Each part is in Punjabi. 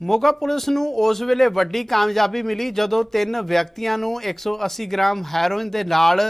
ਮੋਗਾ ਪੁਲਿਸ ਨੂੰ ਉਸ ਵੇਲੇ ਵੱਡੀ ਕਾਮਯਾਬੀ ਮਿਲੀ ਜਦੋਂ ਤਿੰਨ ਵਿਅਕਤੀਆਂ ਨੂੰ 180 ਗ੍ਰਾਮ ਹੈਰੋਇਨ ਦੇ ਨਾਲ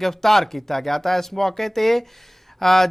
ਗ੍ਰਿਫਤਾਰ ਕੀਤਾ ਗਿਆ। ਤਾਂ ਇਸ ਮੌਕੇ ਤੇ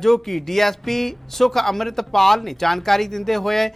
ਜੋ ਕਿ ਡੀਐਸਪੀ ਸੁਖ ਅੰਮ੍ਰਿਤਪਾਲ ਨੇ ਜਾਣਕਾਰੀ ਦਿੰਦੇ ਹੋਏ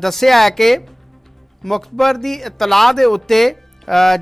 ਦੱਸਿਆ ਹੈ ਕਿ ਮੁਖਬਰ ਦੀ ਇਤਲਾਹ ਦੇ ਉੱਤੇ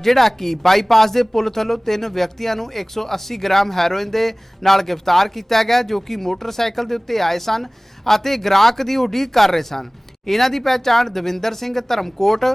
ਜਿਹੜਾ ਕਿ ਬਾਈਪਾਸ ਦੇ ਪੁਲ ਥੱਲੋਂ ਤਿੰਨ ਵਿਅਕਤੀਆਂ ਨੂੰ 180 ਗ੍ਰਾਮ ਹੈਰੋਇਨ ਦੇ ਨਾਲ ਗ੍ਰਿਫਤਾਰ ਕੀਤਾ ਗਿਆ, ਜੋ ਕਿ ਮੋਟਰਸਾਈਕਲ ਦੇ ਉੱਤੇ ਆਏ ਸਨ ਅਤੇ ਗ੍ਰਾਹਕ ਦੀ ਉਡੀਕ ਕਰ ਰਹੇ ਸਨ। ਇਹਨਾਂ ਦੀ ਪਹਿਚਾਣ ਦਵਿੰਦਰ ਸਿੰਘ ਧਰਮਕੋਟ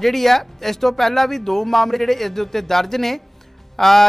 ਜਿਹੜੀ ਹੈ ਇਸ ਤੋਂ ਪਹਿਲਾਂ ਵੀ ਦੋ ਮਾਮਲੇ ਜਿਹੜੇ ਇਸ ਦੇ ਉੱਤੇ ਦਰਜ ਨੇ।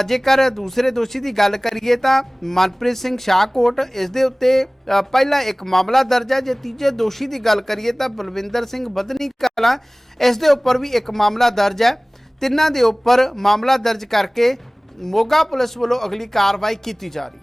ਜੇਕਰ ਦੂਸਰੇ ਦੋਸ਼ੀ ਦੀ ਗੱਲ ਕਰੀਏ ਤਾਂ ਮਨਪ੍ਰੀਤ ਸਿੰਘ ਸ਼ਾਹਕੋਟ ਇਸ ਦੇ ਉੱਤੇ ਅ, ਪਹਿਲਾਂ ਇੱਕ ਮਾਮਲਾ ਦਰਜ ਹੈ। ਜੇ ਤੀਜੇ ਦੋਸ਼ੀ ਦੀ ਗੱਲ ਕਰੀਏ ਤਾਂ ਬਲਵਿੰਦਰ ਸਿੰਘ ਬਦਨੀ ਕਲਾਂ ਇਸ ਦੇ ਉੱਪਰ ਵੀ ਇੱਕ ਮਾਮਲਾ ਦਰਜ ਹੈ। ਤਿੰਨਾਂ ਦੇ ਉੱਪਰ ਮਾਮਲਾ ਦਰਜ ਕਰਕੇ ਮੋਗਾ ਪੁਲਿਸ ਵੱਲੋਂ ਅਗਲੀ ਕਾਰਵਾਈ ਕੀਤੀ ਜਾ ਰਹੀ ਹੈ।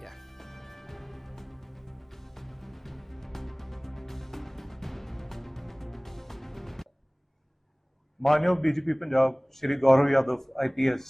ਮਾਨਯੋਗ ਡੀਜੀਪੀ ਪੰਜਾਬ ਸ਼੍ਰੀ ਗੌਰਵ ਯਾਦਵ ਆਈਪੀਐਸ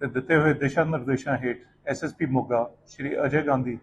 ਤੇ ਦਿੱਤੇ ਹੋਏ ਦਿਸ਼ਾ ਨਿਰਦੇਸ਼ਾਂ ਹੇਠ ਐਸਐਸਪੀ ਮੋਗਾ ਸ਼੍ਰੀ ਅਜੇ ਗਾਂਧੀ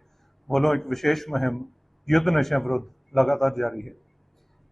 ਵੱਲੋਂ ਇੱਕ ਵਿਸ਼ੇਸ਼ ਮੁਹਿੰਮ ਯੁੱਧ ਨਸ਼ਿਆਂ ਵਿਰੁੱਧ ਲਗਾਤਾਰ ਜਾਰੀ ਹੈ।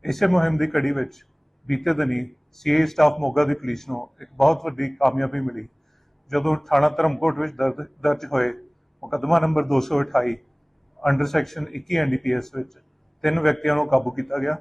ਇਸੇ ਮੁਹਿੰਮ ਦੀ ਕੜੀ ਵਿੱਚ ਬੀਤੇ ਦਿਨੀ ਸੀਏ ਸਟਾਫ ਮੋਗਾ ਦੀ ਪੁਲਿਸ ਨੂੰ ਇੱਕ ਬਹੁਤ ਵੱਡੀ ਕਾਮਯਾਬੀ ਮਿਲੀ, ਜਦੋਂ ਥਾਣਾ ਧਰਮਕੋਟ ਵਿੱਚ ਦਰਜ ਦਰਜ ਹੋਏ ਮੁਕੱਦਮਾ ਨੰਬਰ 228 ਅੰਡਰ ਸੈਕਸ਼ਨ 21 ਐਨਡੀਪੀਐਸ ਵਿੱਚ ਤਿੰਨ ਵਿਅਕਤੀਆਂ ਨੂੰ ਕਾਬੂ ਕੀਤਾ ਗਿਆ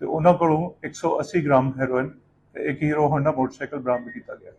ਤੇ ਉਹਨਾਂ ਕੋਲੋਂ 180 ਗ੍ਰਾਮ ਹੈਰੋਇਨ ਤੇ ਇੱਕ ਹੀਰੋ ਹੋਂਡਾ ਮੋਟਰਸਾਈਕਲ ਬਰਾਮਦ ਕੀਤਾ ਗਿਆ।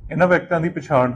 ਇਹਨਾਂ ਵਿਅਕਤੀਆਂ ਦੀ ਪਛਾਣ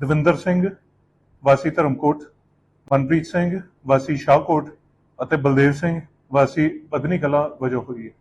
ਦਵਿੰਦਰ ਸਿੰਘ, ਵਾਸੀ ਧਰਮਕੋਟ, ਮਨਪ੍ਰੀਤ ਸਿੰਘ, ਵਾਸੀ ਸ਼ਾਹਕੋਟ ਅਤੇ ਬਲਦੇਵ ਸਿੰਘ, ਵਾਸੀ ਪਦਨੀ ਕਲਾ ਵਜੋਂ ਹੋਈ ਹੈ।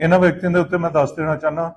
ਇਹਨਾਂ ਵਿਅਕਤੀਆਂ ਦੇ ਉੱਤੇ ਮੈਂ ਦੱਸ ਦੇਣਾ ਚਾਹਨਾ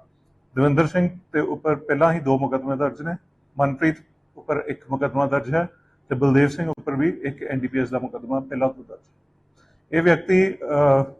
ਦਵਿੰਦਰ ਸਿੰਘ ਦੇ ਉੱਪਰ ਪਹਿਲਾਂ ਹੀ ਦੋ ਮੁਕੱਦਮੇ ਦਰਜ ਨੇ, ਮਨਪ੍ਰੀਤ ਉੱਪਰ ਇੱਕ ਮੁਕੱਦਮਾ ਦਰਜ ਹੈ ਤੇ ਬਲਦੇਵ ਸਿੰਘ ਉੱਪਰ ਵੀ ਇੱਕ ਐਨਡੀਪੀਐਸ ਦਾ ਮੁਕੱਦਮਾ ਪਹਿਲਾਂ ਤੋਂ ਦਰਜ ਹੈ। ਇਹ ਵਿਅਕਤੀ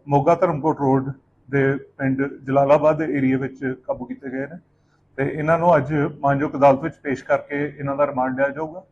ਮੋਗਾ ਧਰਮਕੋਟ ਰੋਡ ਦੇ ਪਿੰਡ ਜਲਾਲਾਬਾਦ ਦੇ ਏਰੀਆ ਵਿੱਚ ਕਾਬੂ ਕੀਤੇ ਗਏ ਨੇ। ਤੇ ਇਹਨਾਂ ਨੂੰ ਅੱਜ ਮਾਨਯੋਗ ਅਦਾਲਤ ਵਿੱਚ ਪੇਸ਼ ਕਰਕੇ ਇਹਨਾਂ ਦਾ ਰਿਮਾਂਡ ਲਿਆ ਜਾਊਗਾ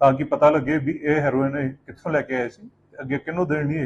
ਤਾਂ ਕਿ ਪਤਾ ਲੱਗੇ ਵੀ ਇਹ ਹੈਰੋਇਨ ਕਿੱਥੋਂ ਲੈ ਕੇ ਆਏ ਸੀ ਤੇ ਅੱਗੇ ਕਿਹਨੂੰ ਦੇਣੀ ਇਹ।